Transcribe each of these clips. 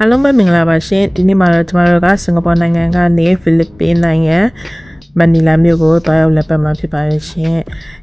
အားလုံးပဲမင်္ဂလာပါရှင်ဒီနေ့မှာတော့ကျမတို့ကစင်ကာပူနိုင်ငံကနေဖိလစ်ပင်းနိုင်ငံမနီလာမြို့ကိုတွားရောက်လက်ပတ်မှာဖြစ်ပါတယ်ရှင်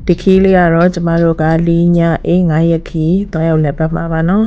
ဒီခီးလေးကတော့ကျမတို့က၄ညအေး9ရက်ခီးတွားရောက်လက်ပတ်မှာပါနော်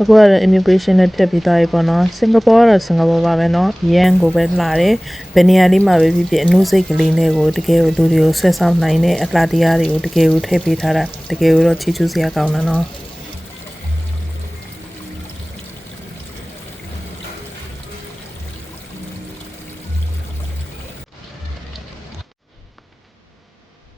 အခုကတော့ immigration နဲ့ဖြတ်ပြီးသွားပြီပေါ့နော်စင်ကာပူကတော့စင်ကာပူပါပဲเนาะရန်ကိုပဲလာတယ်ဘယ်နေရာလေးမှာပဲဖြစ်ဖြစ်အနုစိတ်ကလေးနဲ့ကိုတကယ်ကိုလူတွေကိုဆွဲဆောင်နိုင်တဲ့အလှတရားတွေကိုတကယ်ကိုထည့်ပေးထားတာတကယ်ကိုတော့ချီးကျူးစရာကောင်းတာเนาะ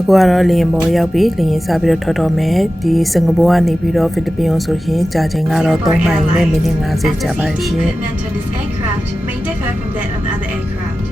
အခုကတော့လေရင်ပေါ်ရောက်ပြီးလေရင်စားပြီးတော့ထွက်တော့မယ်ဒီစင်ကာပူကနေပြီးတော့ဖိလစ်ပင်းကိုဆိုရင်ကြာချိန်ကတော့3နိုင်နဲ့မိနစ်50ကြာပါရှင် equipment on this aircraft may differ from that on other aircraft.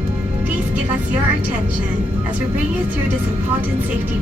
Please give us your attention as we bring you through this important safety.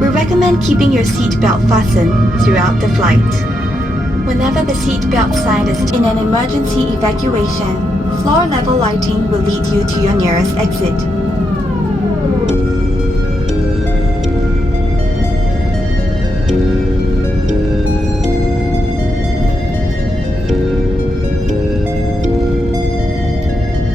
We recommend keeping your seatbelt fastened throughout the flight. Whenever the seatbelt sign is in an emergency evacuation, floor level lighting will lead you to your nearest exit. ။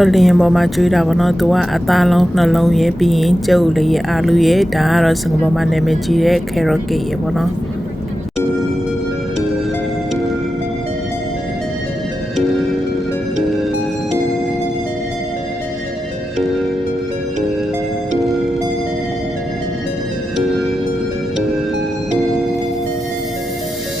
ကတော့လင်းပေါ်မှာကျွေးတာပေါ့နော်။သူကအသားလုံးနှလုံးရဲ့ပြီးရင်ကျုပ်လေးရဲ့အာလူရဲ့ဒါကတော့စင်ကာပူမှာနာမည်ကြီးတဲ့ carrot cake ရဲ့ပေါ့နော်။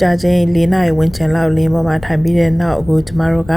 ကြာချင်း၄နာရီဝန်းကျင်လောက်လင်းပေါ်မှာထိုင်ပြီးတဲ့နောက်အခုကျမတို့က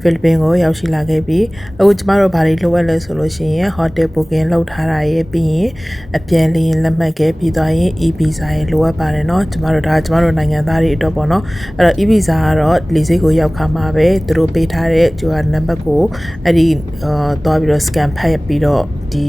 ဖိလစ်ပင်းကိုရောက်ရှိလာခဲ့ပြီးအခုကျမတို့ဘာတွေလုပ်ရလဲဆိုလို့ရှိရင်ဟိုတယ်ဘိုကင်လုပ်ထားတာရဲ့ပြီးရင်အပြန်လျင်လက်မှတ်ခဲ့ပြီးသွားရင် e visa ရဲ့လိုအပ်ပါတယ်เนาะကျမတို့ဒါကျမတို့နိုင်ငံသားတွေအတွက်ပေါ့เนาะအဲ့တော့ e visa ကတော့လေဆိပ်ကိုရောက်ခါမှာပဲသူတို့ပေးထားတဲ့ဂျူဟာနံပါတ်ကိုအဲ့ဒီအာသွားပြီးတော့ scan ဖတ်ပြီးတော့ဒီ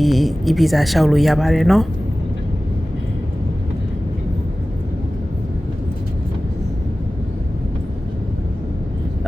e visa ရှောက်လို့ရပါတယ်เนาะ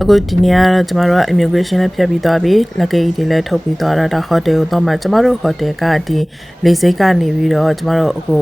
အခုဒီနေ့ကတော့ကျမတို့က immigration နဲ့ဖြတ်ပြီးသွားပြီ luggage တွေလည်းထုတ်ပြီးသွားတာဒါ hotel ကိုတော့မှကျမတို့ hotel ကဒီလေဆိပ်ကနေပြီးတော့ကျမတို့အခု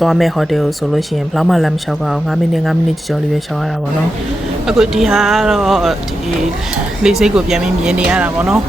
သွားမဲ့ hotel ကိုဆိုလို့ရှိရင်ဘယ်လောက်မှလမ်းမလျှောက်ပါဘူး9မိနစ်9မိနစ်ကျော်ကျော်လေးပဲလျှောက်ရတာပေါ့နော်အခုဒီဟာကတော့ဒီလေဆိပ်ကိုပြန်ပြီးမြင်နေရတာပေါ့နော်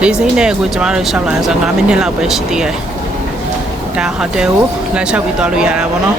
လေဆိပ်နဲ့အခုကျမတို့လျှောက်လာဆို9မိနစ်လောက်ပဲရှိသေးတယ်ဒါဟိုတယ်ကိုလမ်းလျှောက်ပြီးသွားလို့ရတာပေါ့နော်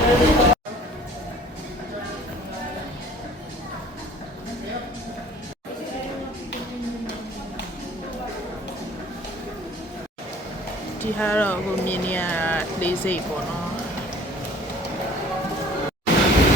ဒီဟာတော့အခုမြင်နေရတာလေးစိတ်ပေါ့နော်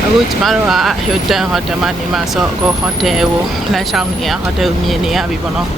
အခုကျမတို့က Hilton Hotel မှာနေမှာဆိုအခု hotel ကိုလမ်းလျှောက်နေရ hotel ကိုမြင်နေရပြီပေါ့နော်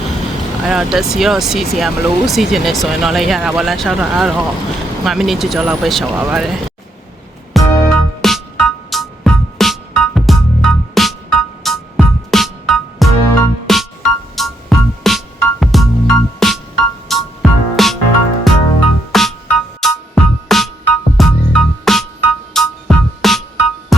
အဲ့တော့တက်စီတော့စီးစီရမလို့စီးကျင်နေဆိုရင်တော့လည်းရတာပေါ့လမ်းလျှောက်တာအဲ့တော့5မိနစ်ကျော်ကျော်လောက်ပဲရှောက်ပါပါတယ်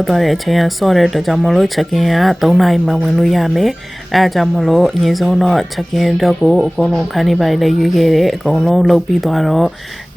ရောက်သွားတဲ့အချိန်ကစော့တဲ့အတွက်ကြောင့်မလို့ check in က3နာရီမှဝင်လို့ရမယ်။အဲအကြောင်းမလို့အရင်ဆုံးတော့ check in အတွက်ကိုအကုန်လုံးခန်းနေပါလေရွေးခဲ့တယ်အကုန်လုံးလုပ်ပြီးသွားတော့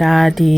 ဒါဒီ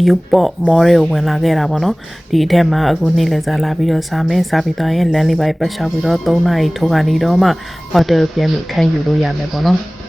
Newport Mall တွေကိုဝင်လာခဲ့တာပေါ့နော်။ဒီအထက်မှာအခုနေ့လည်စာလာပြီးတော့စားမယ်စားပြီးသွားရင်လမ်းလေးပိုင်းပတ်လျှောက်ပြီးတော့3နာရီထိုးကနေတော့မှဟိုတယ်ပြန်ပြီးခန်းယူလို့ရမယ်ပေါ့နော်။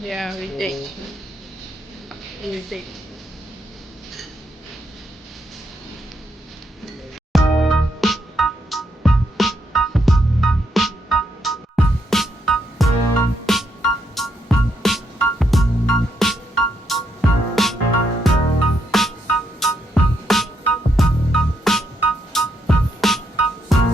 Yeah, we did. We did.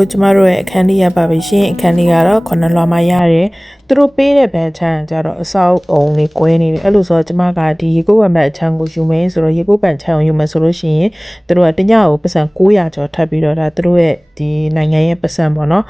ခုကျမတို့ရဲ့အခန်းလေးရပါပြီရှင်အခန်းလေးကတော့ခုနှစ်လွှာမှရတယ်သူတို့ပေးတဲ့ဘန်ချမ်းကကြတော့အဆောက်အုံလေးကွဲနေတယ်အဲ့လိုဆိုတော့ကျမကဒီရေကုတ်ဝမ်ဘတ်အချမ်းကိုယူမယ်ဆိုတော့ရေကုတ်ပန်ချမ်းကိုယူမယ်ဆိုလို့ရှိရင်သူတို့ကတညကိုပတ်စံ900ကျော်ထပ်ပြီးတော့ဒါသူတို့ရဲ့ဒီနိုင်ငံရဲ့ပတ်စံပေါ့နော်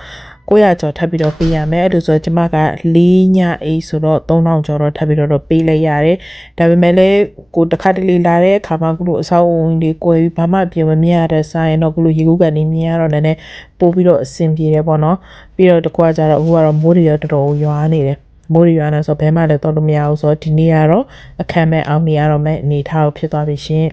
900ကျော်ထပ်ပြီးတော့ပေးရမယ်အဲ့လိုဆိုတော့ကျမက4ညအိတ်ဆိုတော့3000ကျော်တော့ထပ်ပြီးတော့ပေးလိုက်ရတယ်ဒါပေမဲ့လည်းကိုတစ်ခါတလေလာတဲ့အခါမှာကုလို့အဆောက်အုံလေးကွဲပြီးဘာမှပြင်မမြင်ရတဲ့ဆိုင်ရင်တော့ကုလို့ရေကုတ်ကန်နေမြင်ရတော့နည်းနည်းပို့ပြီးတော့အဆင်ပြေတယ်ပေါ့နော်ပြီးတော့တကွာကြတော့အခုကတော့မိုးတွေရောတော်တော်ရွာနေတယ်မိုးတွေရွာနေဆိုဘဲမှလည်းတော့လို့မရဘူးဆိုတော့ဒီနေ့ကတော့အခမ်းမဲ့အောင်နေရတော့မဲ့အနေထားကိုဖြစ်သွားပြီရှင်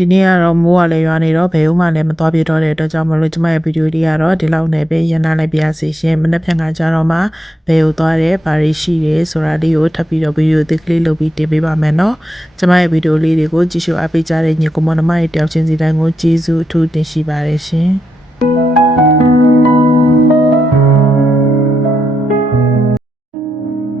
ဒီနေ့ကတော့မိုးကလည်းရွာနေတော့ဘယ်ဦးမှလည်းမသွားပြတော့တဲ့အတွက်ကြောင့်မလို့ကျမရဲ့ဗီဒီယိုလေးကတော့ဒီလောက်နဲ့ပဲရန်နာလိုက်ပါရစေရှင်မနေ့ပြန်ကကြတော့မှဘယ်ကိုသွားတယ်ဘာတွေရှိတယ်ဆိုတာလေးကိုထပ်ပြီးတော့ဗီဒီယိုသစ်ကလေးလုပ်ပြီးတင်ပေးပါမယ်နော်ကျမရဲ့ဗီဒီယိုလေးတွေကိုကြည့်ရှုအားပေးကြတဲ့ညီကောင်မနှမတွေတယောက်ချင်းစီတိုင်းကိုကျေးဇူးအထူးတင်ရှိပါတယ်ရှင်